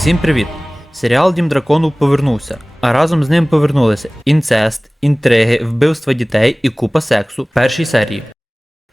Всім привіт! Серіал Дім Дракону повернувся, а разом з ним повернулися інцест, інтриги, вбивства дітей і купа сексу першій серії.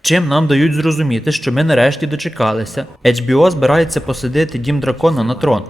Чим нам дають зрозуміти, що ми нарешті дочекалися. HBO збирається посадити Дім Дракона на трон,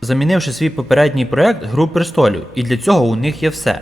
замінивши свій попередній проект Гру престолів, і для цього у них є все.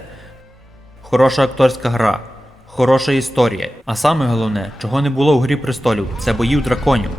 Хороша акторська гра, хороша історія. А саме головне, чого не було в Грі престолів, це боїв драконів.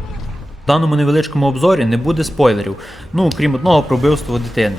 В даному невеличкому обзорі не буде спойлерів, ну крім одного про вбивство дитини.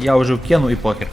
Я вже вкину і похер.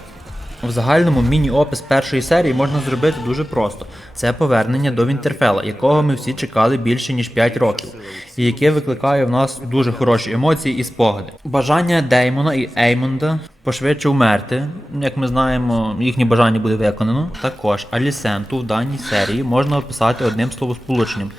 В загальному міні-опис першої серії можна зробити дуже просто. Це повернення до Вінтерфела, якого ми всі чекали більше ніж 5 років, і яке викликає в нас дуже хороші емоції і спогади. Бажання Деймона і Еймонда пошвидше вмерти. Як ми знаємо, їхнє бажання буде виконано. Також Алісенту в даній серії можна описати одним словосполученням.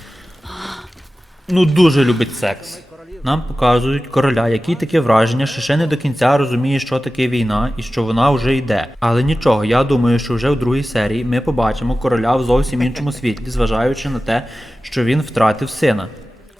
Ну дуже любить секс. Нам показують короля, який таке враження, що ще не до кінця розуміє, що таке війна і що вона вже йде. Але нічого, я думаю, що вже в другій серії ми побачимо короля в зовсім іншому світлі, зважаючи на те, що він втратив сина.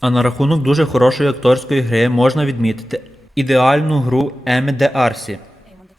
А на рахунок дуже хорошої акторської гри можна відмітити ідеальну гру Еми де Арсі,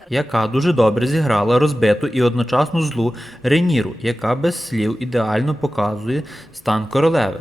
яка дуже добре зіграла розбиту і одночасно злу Рейніру, яка без слів ідеально показує стан королеви.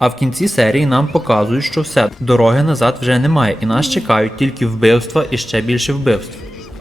А в кінці серії нам показують, що все, дороги назад вже немає, і нас чекають тільки вбивства і ще більше вбивств.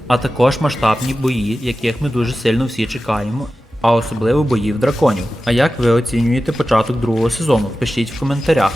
А також масштабні бої, яких ми дуже сильно всі чекаємо, а особливо боїв драконів. А як ви оцінюєте початок другого сезону? Пишіть в коментарях.